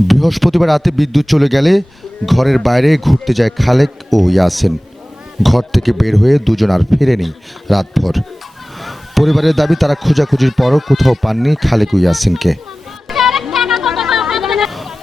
বৃহস্পতিবার রাতে বিদ্যুৎ চলে গেলে ঘরের বাইরে ঘুরতে যায় খালেক ও ইয়াসিন। ঘর থেকে বের হয়ে দুজন আর ফেরেনি রাতভর। পরিবারের দাবি, তারা খোঁজাখুঁজির পরও কোথাও পাননি খালেক ও ইয়াসিনকে।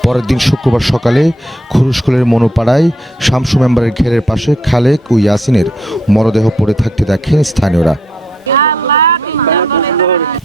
পরের দিন শুক্রবার সকালে খুরুশকুলের মনোপাড়ায় শামসু মেম্বারের ঘেরের পাশে খালেক ও ইয়াসিনের মরদেহ পড়ে থাকতে দেখেন স্থানীয়রা।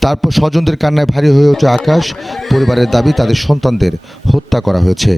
তারপর স্বজনদের কান্নায় ভারী হয়ে ওঠে আকাশ। পরিবারের দাবি, তাদের সন্তানদের হত্যা করা হয়েছে।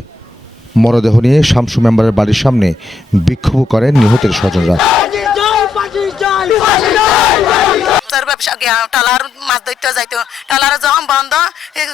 মরদেহ নিয়ে শামসু মেম্বারের বাড়ির সামনে বিক্ষোভ করেন নিহতের স্বজনরা। তার ব্যবসা গিয়া টালার মাছ ধরতে যাইতো। টালার যখন বন্ধ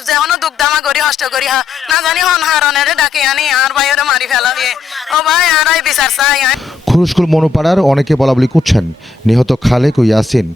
যখন দুঃখ দামা করি হষ্ট করি হা না জানি হন হারনের ডাকে আনি, আর বাইরে মারি ফেলাবে ও ভাই, আর আই বিচার চাই, আই খুরুশকুল মনোপাড়ার অনেকে বলা বলি করছেন, নিহত খালেক ও ইয়াসিন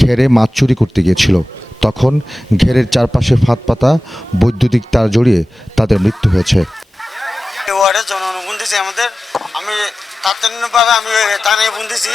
ঘেরে মাছ চুরি করতে গিয়েছিল। তখন ঘেরের চারপাশে ফাঁদ পাতা বৈদ্যুতিক তার জড়িয়ে তাদের মৃত্যু হয়েছে। ওয়ার্ডে জনগণ দিছে আমাদের আমি তাৎক্ষণিকভাবে আমি তানে ফোন দিছি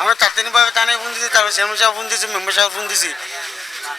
আমরা তাৎক্ষণিকভাবে তানে ফোন দিছি তারপর চেয়ারম্যান সাহেব ফোন দিছি মেম্বার সাহেব ফোন দিছি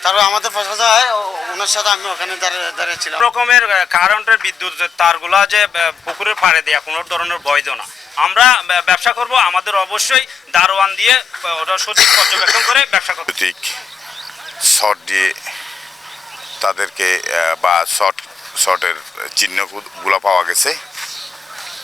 তারপর আমাদের পছন্দ হয় ওনার সাথে আমি ওখানে দাঁড়িয়ে দাঁড়িয়েছিলাম রকমের কারেন্টের বিদ্যুৎ তারগুলা যে পুকুরের পাড়ে দেয়া কোনো ধরনের বৈধ না। আমরা ব্যবসা করব আমাদের অবশ্যই দারোয়ান দিয়ে ওটা সঠিক পর্যবেক্ষণ করে ব্যবসা করতে ঠিক। শর্ট দিয়ে তাদেরকে বা শর্ট শর্টের চিহ্নগুলো পাওয়া গেছে।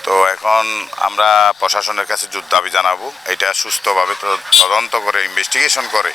তো এখন আমরা প্রশাসনের কাছে যুদ্ধ দাবি জানাব। এটা সুস্থভাবে তো- তদন্ত করে ইনভেস্টিগেশন করে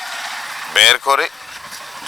বের করে।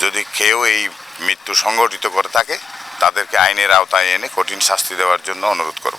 যদি কেউ এই মৃত্যু সংগঠিত করে থাকে তাদেরকে আইনের আওতায় এনে কঠিন শাস্তি দেওয়ার জন্য অনুরোধ করব।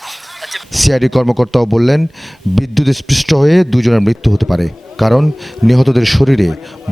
সিআইডি কর্মকর্তাও বললেন বিদ্যুৎ স্পৃষ্ট হয়ে দুজনের মৃত্যু হতে পারে কারণ নিহতদের শরীরে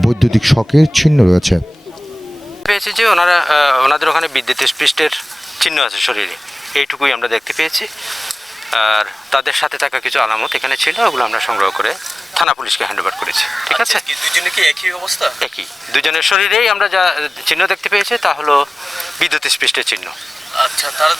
বৈদ্যুতিক শকের চিহ্ন রয়েছে। পেয়েছি যে ওনারা ওনাদের ওখানে বিদ্যুৎ স্পৃষ্টের চিহ্ন আছে শরীরে এইটুকুই আমরা দেখতে পেয়েছি। আর তাদের সাথে থাকা কিছু আলামত এখানে ছিল ওগুলো আমরা সংগ্রহ করে থানা পুলিশকে হ্যান্ড ওভার করেছি। ঠিক আছে? দুজনে কি একই অবস্থা? একই। দুজনের শরীরেই আমরা যা চিহ্ন দেখতে পেয়েছি তা হলো বিদ্যুৎ স্পৃষ্টের চিহ্ন। আচ্ছা তারা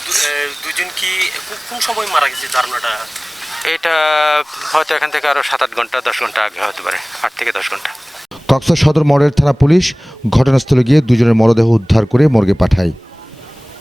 দুজন কি কোন সময় মারা গেছে ধারণাটা? এটা হয়তো এখান থেকে আরও সাত আট ঘণ্টা দশ ঘণ্টা আগে হতে পারে আট থেকে দশ ঘণ্টা। কক্সবাজার সদর মডেল থানা পুলিশ ঘটনাস্থলে গিয়ে দুজনের মরদেহ উদ্ধার করে মর্গে পাঠায়।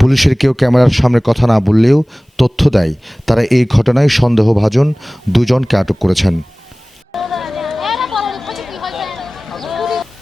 পুলিশের কেউ ক্যামেরার সামনে কথা না বললেও তথ্য দেয় তারা এই ঘটনায় সন্দেহভাজন দুজনকে আটক করেছেন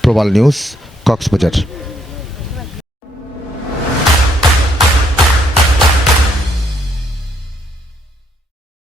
প্রবাল নিউজ কক্সবাজার